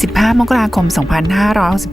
15 มกราคม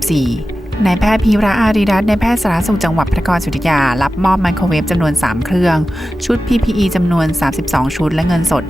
2564นายแพทย์พีระอารีรัตน์นายแพทย์สาธารณสุขจังหวัดพระนครศรีอยุธยา รับมอบไมโครเวฟจำนวน 3 เครื่อง ชุด PPE จำนวน 32 ชุด และเงินสด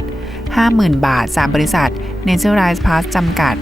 50,000 บาทจากบริษัท Naturalize Plus จำกัด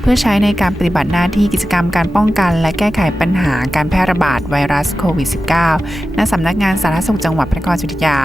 เพื่อใช้ในการปฏิบัติหน้าที่กิจกรรมการป้องกัน และแก้ไขปัญหาการแพร่ระบาดไวรัสโควิด -19 ณสำนักงานสาธารณสุขจังหวัดพระนครศรีอยุธยา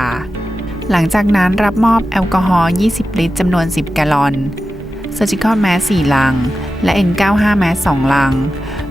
หลังจากนั้นรับมอบแอลกอฮอล์ 20 ลิตรจำนวน 10 แกลลอน Surgical Mask 4 ลัง และ N95 Mask 2 ลัง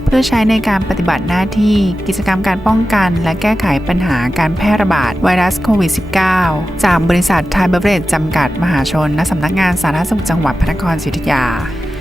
เพื่อใช้ในการปฏิบัติหน้าที่กิจกรรมการป้องกัน และแก้ไขปัญหาการแพร่ระบาดไวรัสโควิด -19 จากบริษัทไทยเบเวอเรจจำกัดมหาชนณสำนักงานสาธารณสุขจังหวัดพระนครศรีอยุธยา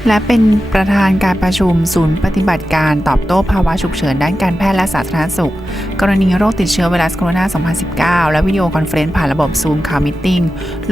และเป็นประธานการประชุมศูนย์ปฏิบัติการตอบโต้ภาวะฉุกเฉินด้านการแพทย์และสาธารณสุข กรณีโรคติดเชื้อไวรัสโคโรนา 2019 และวิดีโอคอนเฟรนซ์ผ่านระบบซูมคาวมิ g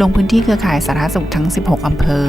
ลงพื้นที่เครือข่ายสาธารณสุขทั้ง 16 อำเภอ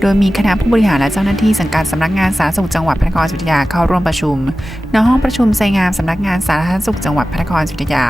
โดยมีคณะผู้บริหารและเจ้าหน้าที่สังกัดสำนักงานสาธารณสุขจังหวัดพระนครศรีอยุธยาเข้าร่วมประชุม ณ ห้องประชุมไซงามสำนักงานสาธารณสุขจังหวัดพระนครศรีอยุธยา